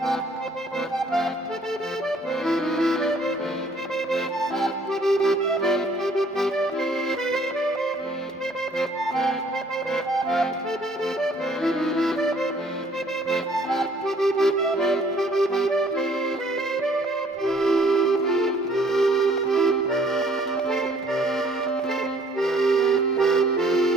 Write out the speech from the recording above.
Bye.